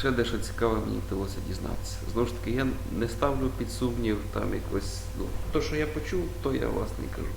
ще дещо цікаве мені вдалося дізнатися. Знову ж таки, я не ставлю під сумнів там якось. Ну, то, що я почув, то я власне і кажу.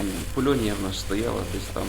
М, Польонія в нас стояла десь там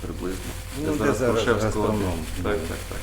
приблизно. Ну, де зараз Грушевського гастроном. Так, так, так.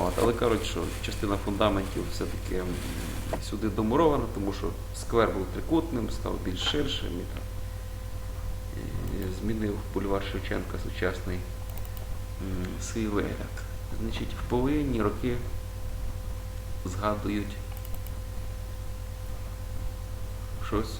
От, але кажуть, що частина фундаментів все-таки сюди домурована, тому що сквер був трикутним, став більш ширшим і там. І змінив бульвар Шевченка сучасний свій вигляд. Значить, в повинні роки згадують щось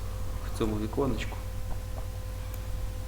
в цьому віконечку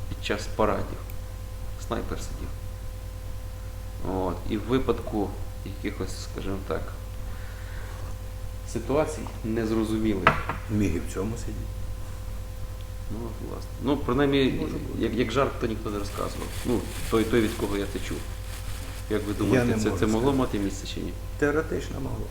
під час парадів. Снайпер сидів. От. І в випадку якихось, скажімо так, ситуацій незрозумілих. Міг і в цьому сидіти. Ну, власне. Ну, принаймні, як, як жарт, то ніхто не розказував. Ну, той, той, від кого я це чув. Як ви думаєте, це, це могло мати місце чи ні? Теоретично могло.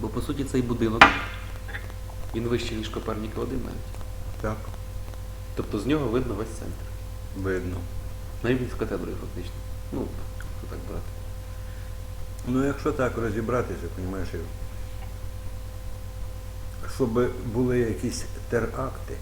Бо по суті цей будинок, він вищий, ніж Коперніка 1 навіть. Так, Тобто з нього видно весь центр. видно. Навіть з катедрою фактично. Ну, якщо так брати. Ну, якщо так розібратися, розумієш, щоб були якісь теракти,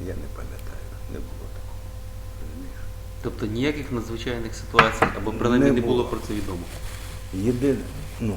я не пам'ятаю, не було такого. Розумієш? Тобто ніяких надзвичайних ситуацій, або принаймні Не не було про це відомо. Єдине, ну,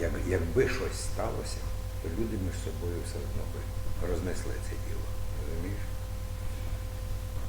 як, якби щось сталося, то люди між собою все одно би рознесли це діло. Розумієш?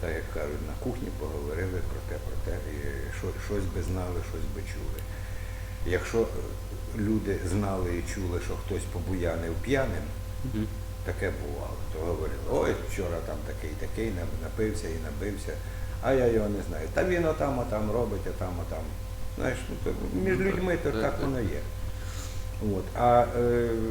Так як кажуть, на кухні поговорили про те, про те, і що, щось би знали, щось би чули. Якщо люди знали і чули, що хтось побуянив п'яним, Мгм. Таке бувало, то говорили, ой, вчора там такий такий напився і набився, а я його не знаю. Та він отам, отам робить, отам, отам. Знаєш, ну, то між Ну, людьми то так, воно є. От. А е,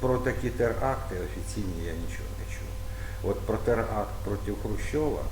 про такі теракти офіційні я нічого не чув. От про теракт проти Хрущова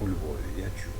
у Львові я чув.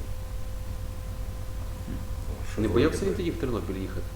Що Не боявся він тоді в Тернопіль їхати?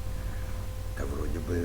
Та вроді би,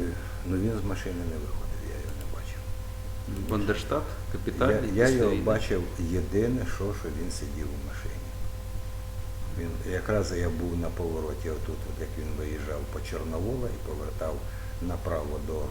ну він з машини не виходив, я його не бачив. Бандерштат, капітальний. Я, я його бачив єдине, що, що він сидів у машині. Він, якраз я був на повороті отут, от як він виїжджав по Чорновола і повертав направо до е,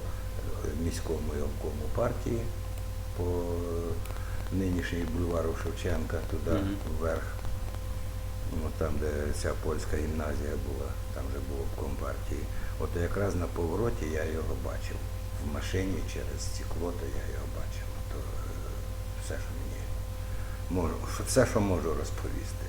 міського обкому партії по е, нинішній бульвару Шевченка, туди Мгм. вверх. Ну, там, де ця польська гімназія була, там же був обком партії. От якраз на повороті я його бачив. В машині через стекло, то я його бачив. То е, все, що мені можу, все, що можу розповісти.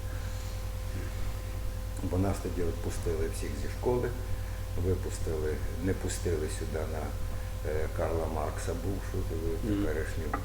Бо нас тоді відпустили всіх зі школи, випустили, не пустили сюди на е, Карла Маркса, бувшу теперішню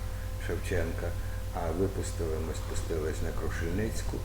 Шевченка, а випустили, ми спустились на Крушельницьку,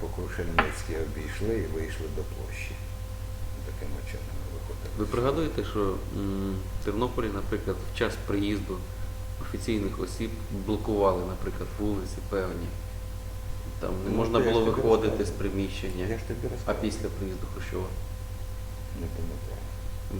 по Крушельницькій обійшли і вийшли до площі. Таким чином ми виходили. Ви пригадуєте, що в Тернополі, наприклад, в час приїзду офіційних осіб блокували, наприклад, вулиці певні. Там не Ну, можна було виходити з приміщення. Я ж тобі А після приїзду Хрущова? Не пам'ятаю.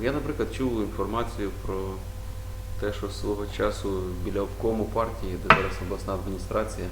Я, наприклад, чув інформацію про те, що свого часу біля обкому партії, де зараз обласна адміністрація,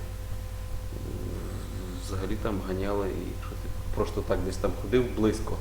взагалі там ганяли і що ти просто так десь там ходив близько,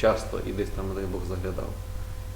часто і десь там, дай Бог, заглядав.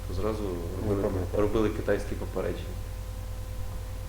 То зразу робили, робили китайські попередження.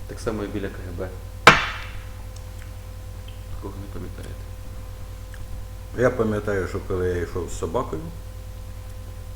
Так само і біля КГБ. Такого не пам'ятаєте. Я пам'ятаю, що коли я йшов з собакою,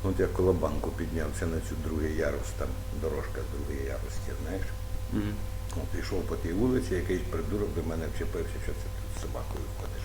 от я коло банку піднявся на цю другий ярус, там дорожка з другої ярусті, знаєш. Мгм. От йшов по тій вулиці, якийсь придурок до мене вчепився, що це ти з собакою ходиш.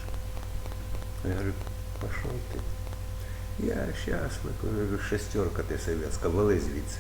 Я говорю, пішов ти. Я щасливо, кажу, шестерка ти совєтська, вали звідси.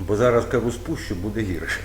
Бо зараз кажу, спущу, буде гірше.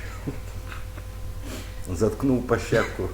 Заткнув пащаку.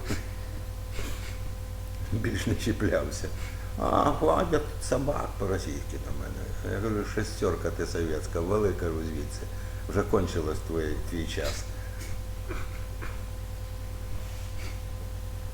Більш не чіплявся. А, ходять собак по-російськи на мене. Я кажу, шестерка ти совєтська, вали, кажу, звідси. Вже кончилось твій, твій час.